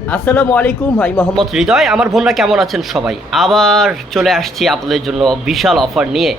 আসসালামু আলাইকুম, ভাই মোহাম্মদ হৃদয়। আমার বোনরা কেমন আছেন সবাই? আবার চলে আসছি আপনাদের জন্য বিশাল অফার নিয়ে।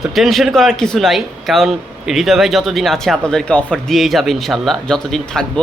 তো টেনশন করার কিছু নাই, কারণ হৃদয় ভাই যতদিন আছে আপনাদেরকে অফার দিয়েই যাবে ইনশাল্লাহ, যতদিন থাকব।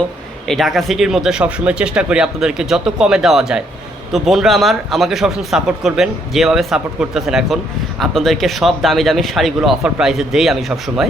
এই ঢাকা সিটির মধ্যে সবসময় চেষ্টা করি আপনাদেরকে যত কমে দেওয়া যায়। তো বোনরা আমার, আমাকে সবসময় সাপোর্ট করবেন, যেভাবে সাপোর্ট করতেছেন এখন, আপনাদেরকে সব দামি দামি শাড়িগুলো অফার প্রাইসে দেই আমি সবসময়।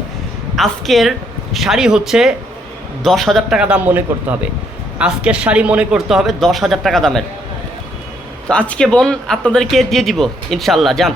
আজকের শাড়ি হচ্ছে দশ হাজার টাকা দাম মনে করতে হবে। আজকের শাড়ি মনে করতে হবে দশ হাজার টাকা দামের। তো আজকে বোন আপনাদেরকে দিয়ে দিব, ইনশাল্লাহ, যান।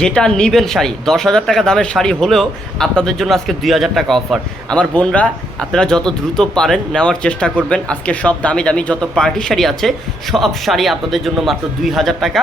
যেটা নিবেন শাড়ি, দশ হাজার টাকা দামের শাড়ি হলেও আপনাদের জন্য আজকে দুই হাজার টাকা অফার। আমার বোনরা, আপনারা যত দ্রুত পারেন নেওয়ার চেষ্টা করবেন। আজকে সব দামি দামি যত পার্টি শাড়ি আছে, সব শাড়ি আপনাদের জন্য মাত্র দুই হাজার টাকা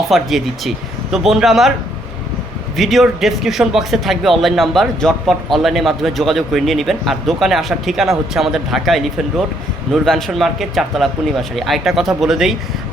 অফার দিয়ে দিচ্ছি। তো বোনরা আমার ভিডিওর ডেসক্রিপশন বক্সে থাকবে অনলাইন নাম্বার জটপট অনলাইনের মাধ্যমে যোগাযোগ করে নিয়ে নেবেন। আর দোকানে আসার ঠিকানা হচ্ছে আমাদের Dhaka elephant road Noor Benson market চারতলা পূর্ণিমা শাড়ি। আরেকটা কথা বলে দেই,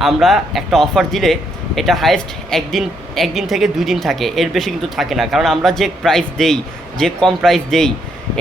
আমরা একটা অফার দিলে এটা হায়েস্ট একদিন একদিন থেকে দুই দিন থাকে। এর বেশি কিন্তু থাকে না। কারণ আমরা যে প্রাইস দেই, যে কম প্রাইস দেই,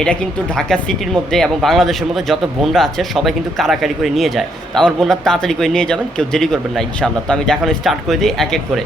এটা কিন্তু ঢাকা সিটির মধ্যে এবং বাংলাদেশের মধ্যে যত বোনরা আছে, সবাই কিন্তু কারাকারি করে নিয়ে যায়। তো আমার বোনরা তাড়াতাড়ি করে নিয়ে যাবেন, কেউ দেরি করবেন না ইনশাআল্লাহ। তো আমি দেখানো স্টার্ট করে দিই, এক এক করে।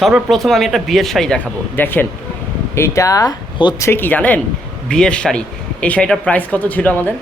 সর্বপ্রথম আমি একটা বিয়ের শাড়ি দেখাবো। দেখেন এইটা হচ্ছে কি জানেন? বিয়ের শাড়ি। এই শাড়িটার প্রাইস কত ছিল আমাদের?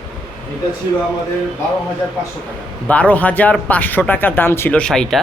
এটা ছিল আমাদের বারো হাজার পাঁচশো টাকা। বারো হাজার পাঁচশো টাকা দাম ছিল শাড়িটা।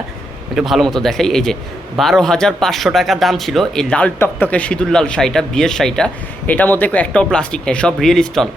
একটু ভালো মতো দেখাই। এই যে বারো হাজার পাঁচশো টাকা দাম ছিল এই লাল টকটকে সিঁদুর লাল শাড়িটা বিয়ের শাড়িটা। এটার মধ্যে একটাও প্লাস্টিক নেই সব রিয়েল স্টোন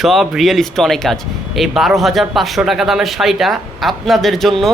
সব রিয়েল স্টোনে কাজ। এই বারো হাজার পাঁচশো টাকা দামের শাড়িটা আপনাদের জন্য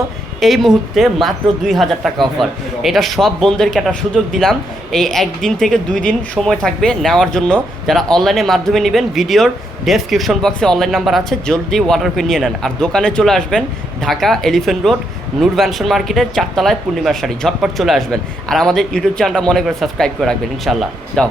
এই মুহূর্তে মাত্র দুই হাজার টাকা অফার। এটা সব বোনদেরকে একটা সুযোগ দিলাম। এই একদিন থেকে দুই দিন সময় থাকবে নেওয়ার জন্য। যারা অনলাইনের মাধ্যমে নেবেন, ভিডিওর ডেসক্রিপশন বক্সে অনলাইন নাম্বার আছে, জলদি অর্ডার করে নিয়ে নেন। আর দোকানে চলে আসবেন Dhaka elephant road Noor Benson মার্কেটের চারতলায় পূর্ণিমার শাড়ি। ঝটপট চলে আসবেন। আর আমাদের ইউটিউব চ্যানেলটা মনে করে সাবস্ক্রাইব করে রাখবেন ইনশাল্লাহ দাও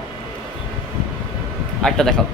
আরেকটা দেখাও।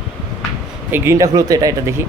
এই গ্রিনটা খুলো তো, এটা এটা দেখি।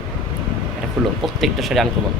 এটা খুলো প্রত্যেকটা শাড়ি আনকমন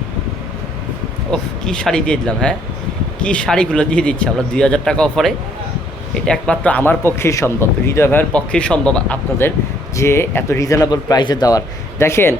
ওহ কী শাড়ি দিয়ে দিলাম হ্যাঁ? কী শাড়িগুলো দিয়ে দিচ্ছি আমরা? দুই হাজার টাকা অফারে এটা একমাত্র আমার পক্ষেই সম্ভব, হৃদয় ভাইয়ের পক্ষেই সম্ভব আপনাদের যে এত রিজনেবল প্রাইসে দেওয়ার। দেখেন,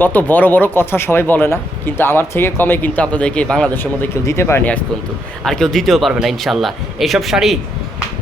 কত বড় বড় কথা সবাই বলে না, কিন্তু আমার থেকে কমে কিন্তু আপনাদেরকে বাংলাদেশের মধ্যে কেউ দিতে পারেনি আজ পর্যন্ত। আর কেউ দিতেও পারবে না, ইনশাল্লাহ। এইসব শাড়ি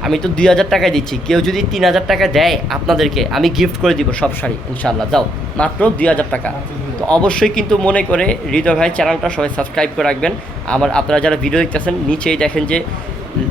আমি তো দুই হাজার টাকায় দিচ্ছি। কেউ যদি তিন হাজার টাকা দেয় আপনাদেরকে, আমি গিফট করে দিব সব শাড়ি ইনশাল্লাহ যাও, মাত্র দুই হাজার টাকা। তো অবশ্যই কিন্তু মনে করে হৃদয় ভাই চ্যানেলটা সবাই সাবস্ক্রাইব করে রাখবেন। আমার আপনারা যারা ভিডিও দেখতেছেন, নিচেই দেখেন যে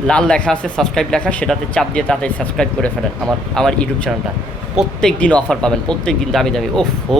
লাল লেখা আছে সাবস্ক্রাইব লেখা, সেটাতে চাপ দিয়ে তাড়াতাড়ি সাবস্ক্রাইব করে ফেলেন আমার আমার ইউটিউব চ্যানেলটা প্রত্যেক দিন অফার পাবেন প্রত্যেক দিন দামি দামি। ওফ ও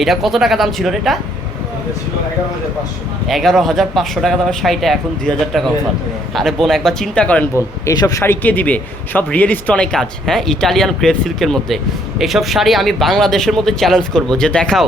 এটা কত টাকা দাম ছিল এটা? এগারো হাজার পাঁচশো। টাকা দামের শাড়িটা এখন দুই হাজার টাকা অফার। আরে বোন, একবার চিন্তা করেন বোন, এইসব শাড়ি কে দিবে? সব রিয়েল স্টোনে কাজ হ্যাঁ? ইটালিয়ান ক্রেপ সিল্কের মধ্যে। এইসব শাড়ি আমি বাংলাদেশের মধ্যে চ্যালেঞ্জ করব। যে দেখাও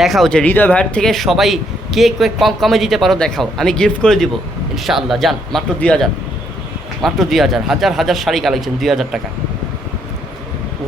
দেখাও যে হৃদয় ভাইয়ের থেকে সবাই কে কম কমে দিতে পারো, দেখাও। আমি গিফট করে দিব, ইনশাআল্লাহ। যান, মাত্র দুই হাজার। মাত্র দুই হাজার। হাজার হাজার শাড়ি কালেকশন দুই হাজার টাকা।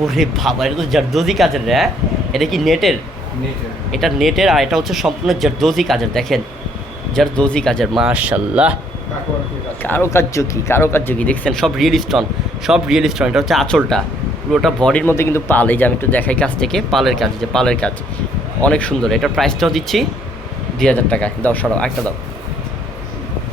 ওরে বাবা, এটা তো জারদোজি কাজের রে হ্যাঁ? এটা কি নেটের? এটা নেটের আর এটা হচ্ছে সম্পূর্ণ জারদোজি কাজের দেখেন। জারদোজি কাজের কাজ কারুকার্য কি কারুকার্য কি দেখছেন? সব রিয়েল স্টোন সব রিয়েল স্টোন এটা হচ্ছে আঁচলটা। পুরোটা বডির মধ্যে কিন্তু পাল এই যে আমি একটু দেখাই কাছ থেকে পালের কাজ যে পালের কাজ। অনেক সুন্দর এটার প্রাইসটাও দিচ্ছি দুই হাজার টাকায় দাও সরাও একটা দাও।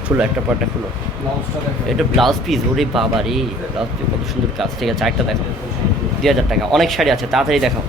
খুলো একটা পরটা খুলো। এটা ব্লাউজ পিস ওরে বাবা রে ব্লাউজ পিস কত সুন্দর কাজ। ঠিক আছে একটা দেখো দুই হাজার টাকা অনেক শাড়ি আছে তাড়াতাড়ি দেখাও।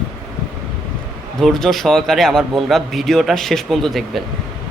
ধৈর্য সহকারে আমার বোনরা ভিডিওটা শেষ পর্যন্ত দেখবেন।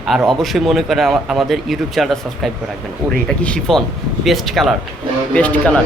আর অবশ্যই মনে করেন আমা- আমাদের ইউটিউব চ্যানেলটা সাবস্ক্রাইব করে রাখবেন। ওরে, এটা কি chiffon? Paste colour paste colour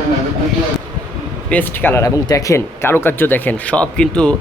paste colour এবং দেখেন, কারুকার্য দেখেন, সব কিন্তু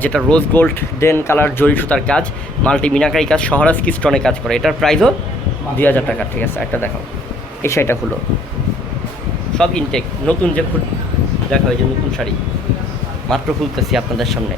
যেটা রোজ গোল্ড দেন কালার জরি সুতার কাজ, মাল্টি মিনাকারি কাজ, সহরাজ কি স্টোনে কাজ করে। এটার প্রাইসও দুই হাজার টাকা। ঠিক আছে, একটা দেখাও। এই শাড়িটা খুলো। সব ইনটেক নতুন যে দেখা হয় যে নতুন শাড়ি। মাত্র খুলতেছি আপনাদের সামনে।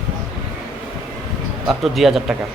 মাত্র দুই হাজার টাকা।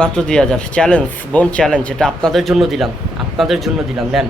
মাত্র দুই হাজার। চ্যালেঞ্জ বোন চ্যালেঞ্জ এটা আপনাদের জন্য দিলাম। আপনাদের জন্য দিলাম, নেন।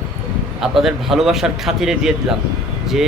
আপনাদের ভালোবাসার খাতিরে দিয়ে দিলাম যে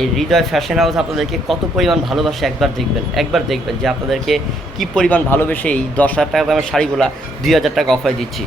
এই হৃদয় ফ্যাশন হাউস আপনাদেরকে কত পরিমাণ ভালোবাসে একবার দেখবেন। একবার দেখবেন যে আপনাদেরকে কি পরিমাণ ভালোবেসে এই দশ হাজার টাকা দামের শাড়িগুলা দুই হাজার টাকা অফার দিচ্ছি।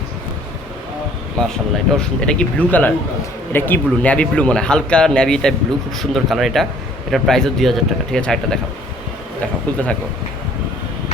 মার্শাল্লাহ এটাও এটা কি ব্লু কালার এটা কি ব্লু ন্যাভি ব্লু মানে হালকা ন্যাভি টাইপ ব্লু খুব সুন্দর কালার এটা। এটার প্রাইসও দুই হাজার টাকা। ঠিক আছে এটা দেখাও। দেখাও, খুলতে থাকো।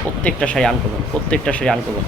প্রত্যেকটা শাড়ি আনকমন প্রত্যেকটা শাড়ি আনকমন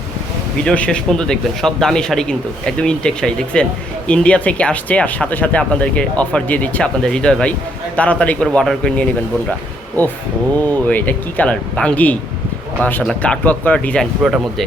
ভিডিওর শেষ পর্যন্ত দেখবেন। সব দামি শাড়ি কিন্তু, একদম ইনটেক শাড়ি, দেখছেন? ইন্ডিয়া থেকে আসছে আর সাথে সাথে আপনাদেরকে অফার দিয়ে দিচ্ছে আপনাদের হৃদয় ভাই। তাড়াতাড়ি করে অর্ডার করে নিয়ে নেবেন বোনরা। ওফ, ও, এটা কী কালার বাঙ্গি। মাশাল্লাহ কাটওয়ার্ক করা ডিজাইন পুরোটার মধ্যে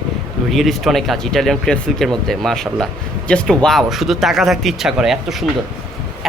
রিয়েল স্টোনে কাজ ইটালিয়ান ক্রেপ সিল্কের মধ্যে মাশাল্লাহ জাস্ট ওয়াও শুধু টাকা থাকতে ইচ্ছা করে, এত সুন্দর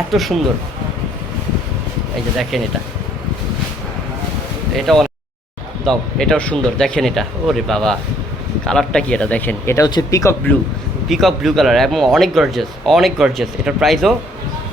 এত সুন্দর। এই যে দেখেন এটা। এটা অনেক, দাও, এটাও সুন্দর, দেখেন এটা। ওরে বাবা কালারটা কি এটা, দেখেন। এটা হচ্ছে peacock blue peacock blue colour এবং অনেক গর্জেস অনেক গর্জেস এটার প্রাইসও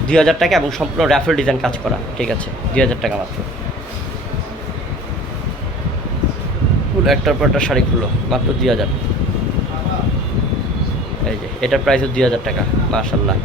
দুই হাজার টাকা এবং সম্পূর্ণ র্যাফেল ডিজাইন কাজ করা, ঠিক আছে, দুই হাজার টাকা মাত্র। একটার পর একটা শাড়ি খুলো মাত্র দুই হাজার। এই যে, এটার প্রাইসও দুই হাজার টাকা মাশাল্লাহ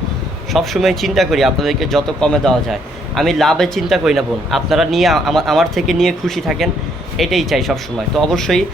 সবসময় চিন্তা করি, আপনাদেরকে যত কমে দেওয়া যায়। আমি লাভে চিন্তা করি না, বোন। আপনারা নিয়ে, আমা- আমার থেকে নিয়ে খুশি থাকেন, এটাই চাই সব সময়। তো অবশ্যই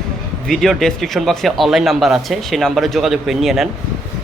ভিডিও ডেসক্রিপশন বক্সে অনলাইন নাম্বার আছে, সেই নাম্বারে যোগাযোগ করে নিয়ে নেন।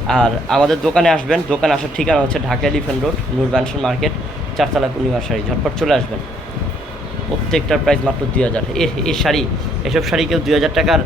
আর আমাদের দোকানে আসবেন, দোকানে আসার ঠিকানা হচ্ছে Dhaka elephant road Noor market, চারতলা পূর্ণিমা শাড়ি, ঝটপট চলে আসবেন। প্রত্যেকটার প্রাইস মাত্র দুই হাজার। এ এই শাড়ি, এসব শাড়ি কেউ দুই হাজার টাকার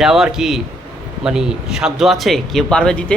দেওয়ার কি মানে সাধ্য আছে? কেউ পারবে দিতে?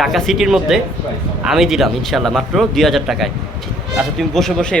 ঢাকা সিটির মধ্যে আমি দিলাম ইনশাল্লাহ মাত্র দুই হাজার টাকায়। আচ্ছা তুমি বসে বসে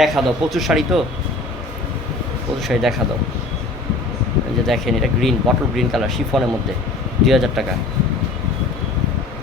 দেখা দাও। প্রচুর শাড়ি তো? প্রচুর শাড়ি দেখা দাও। যে দেখেন, এটা গ্রিন বটল গ্রিন কালার শিফনের মধ্যে দুই হাজার টাকা।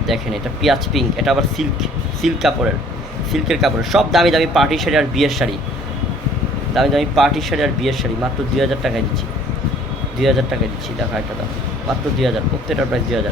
দেখেন, এটা পিঁয়াজ পিঙ্ক এটা আবার সিল্ক সিল্ক কাপড়ের সিল্কের কাপড়ের। সব দামি দামি পার্টি শাড়ি আর বিয়ের শাড়ি। দামি দামি পার্টি শাড়ি আর বিয়ের শাড়ি, মাত্র দুই হাজার টাকায় দিচ্ছি। দুই হাজার টাকায় দিচ্ছি, দেখো একটা দাম মাত্র দুই হাজার, প্রত্যেকটার প্রাইস দুই হাজার।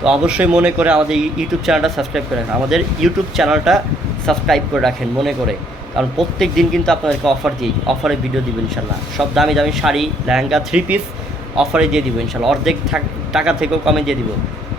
তো অবশ্যই মনে করে আমাদের ইউ- ইউটিউব চ্যানেলটা সাবস্ক্রাইব করে রাখেন। আমাদের ইউটিউব চ্যানেলটা সাবস্ক্রাইব করে রাখেন মনে করে। কারণ প্রত্যেক দিন কিন্তু আপনাদেরকে অফার দিই অফারে ভিডিও দিব ইনশাল্লাহ সব দামি দামি শাড়ি, লেহেঙ্গা থ্রি পিস অফারে দিয়ে দিব ইনশাল্লাহ অর্ধেক টাকা থেকেও কমে দিয়ে দিব।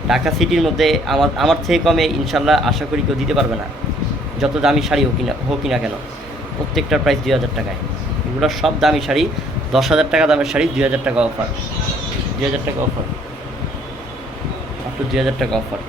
ঢাকা সিটির মধ্যে আমার আমার থেকে কমে ইনশাল্লাহ আশা করি কেউ দিতে পারবে না। যত দামি শাড়ি হোক না হোক না কেন। প্রত্যেকটার প্রাইস দুই হাজার টাকায়। এগুলো সব দামি শাড়ি, দশ হাজার টাকা দামের শাড়ি, দুই হাজার টাকা অফার দুই হাজার টাকা অফার মাত্র দুই হাজার টাকা অফার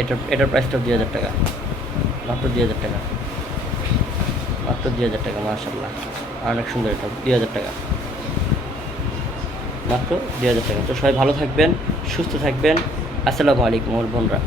এটার এটার প্রাইসটা দুই হাজার টাকা। মাত্র দুই হাজার টাকা। মাত্র দুই হাজার টাকা মার্শাল্লাহ অনেক সুন্দর এটা, দুই হাজার টাকা। মাত্র দুই হাজার টাকা। তো সবাই ভালো থাকবেন, সুস্থ থাকবেন। আসসালামু আলাইকুম আমার বোনরা।